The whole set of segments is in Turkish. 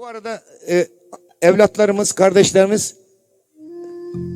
Bu arada e, evlatlarımız, kardeşlerimiz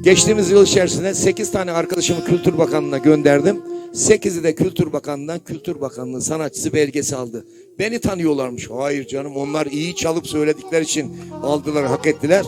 geçtiğimiz yıl içerisinde 8 tane arkadaşımı Kültür Bakanlığı'na gönderdim. 8'i de Kültür Bakanlığı'ndan Kültür Bakanlığı sanatçısı belgesi aldı. Beni tanıyorlarmış. Hayır canım onlar iyi çalıp söyledikleri için aldılar, hak ettiler.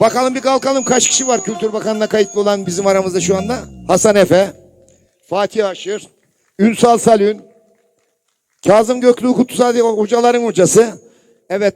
Bakalım bir kalkalım kaç kişi var Kültür Bakanlığı'na kayıtlı olan bizim aramızda şu anda? Hasan Efe, Fatih Aşır, Ünsal Salün, Kazım Göklü Kutsal hocaların hocası. Evet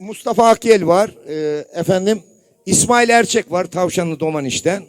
Mustafa Akyel var. Ee, efendim İsmail Erçek var Tavşanlı Doman işten.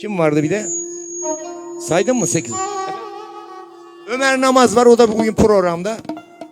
Kim vardı bir de? Saydın mı sekiz? Ömer Namaz var o da bugün programda.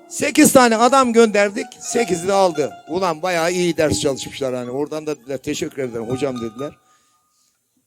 Sekiz tane adam gönderdik. Sekizi de aldı. Ulan bayağı iyi ders çalışmışlar hani. Oradan da dediler teşekkür ederim hocam dediler.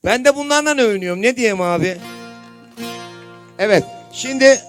Ben de bunlarla övünüyorum. Ne diyeyim abi? Evet. Şimdi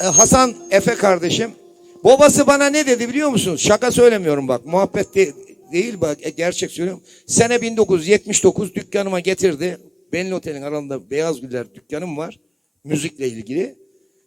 e, Hasan Efe kardeşim. Babası bana ne dedi biliyor musunuz? Şaka söylemiyorum bak. Muhabbet de- değil bak. e, Gerçek söylüyorum. Sene 1979 dükkanıma getirdi. Benli Otel'in arasında Beyaz Güller dükkanım var. Müzikle ilgili.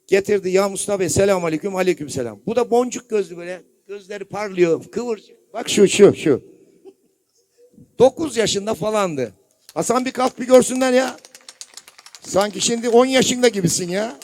Getirdi. Ya Mustafa Bey selamun aleyküm. Aleyküm selam. Bu da boncuk gözlü böyle. Gözleri parlıyor. Kıvırcık. Bak şu şu şu. 9 yaşında falandı. Hasan bir kalk bir görsünler ya. Sanki şimdi 10 yaşında gibisin ya.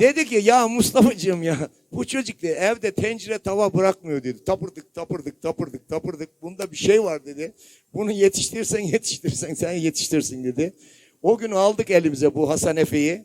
Dedi ki ya Mustafa'cığım ya bu çocuk dedi, evde tencere tava bırakmıyor dedi. Tapırdık tapırdık tapırdık tapırdık. Bunda bir şey var dedi. Bunu yetiştirsen yetiştirsen sen yetiştirsin dedi. O gün aldık elimize bu Hasan Efe'yi.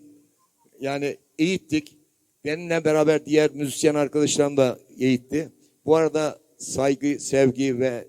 Yani eğittik. Benimle beraber diğer müzisyen arkadaşlarım da eğitti. Bu arada saygı, sevgi ve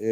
e,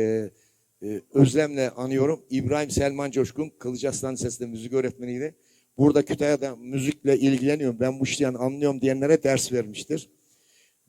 e, özlemle anıyorum. İbrahim Selman Coşkun, Kılıçaslan Lisesi'nde müzik öğretmeniydi. Burada Kütahya'da müzikle ilgileniyorum. Ben bu işten anlıyorum diyenlere ders vermiştir.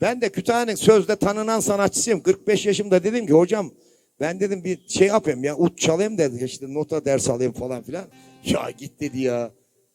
Ben de Kütahya'nın sözde tanınan sanatçısıyım. 45 yaşımda dedim ki hocam ben dedim bir şey yapayım ya ut çalayım dedi. İşte nota ders alayım falan filan. Ya git dedi ya.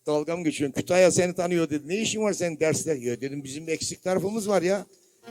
Dalga mı geçiyorsun? Kütahya seni tanıyor dedi. Ne işin var senin dersler? Ya dedim bizim eksik tarafımız var ya.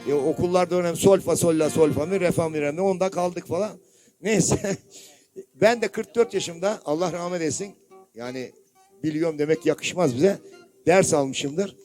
E, okullarda önemli sol fa sol la sol fa mi re fa mi re mi onda kaldık falan. Neyse. Ben de 44 yaşımda Allah rahmet eylesin. Yani biliyorum demek yakışmaz bize. Ders almışımdır.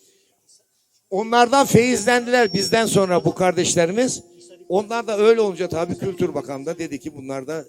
Onlardan feyizlendiler bizden sonra bu kardeşlerimiz. Onlar da öyle olunca tabii Kültür Bakanı da dedi ki bunlar da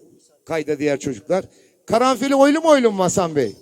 kayda diğer çocuklar. Karanfili oylum oylum mu Hasan Bey?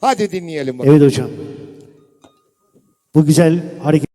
Hadi dinleyelim bakalım. Evet hocam. Bu güzel hareket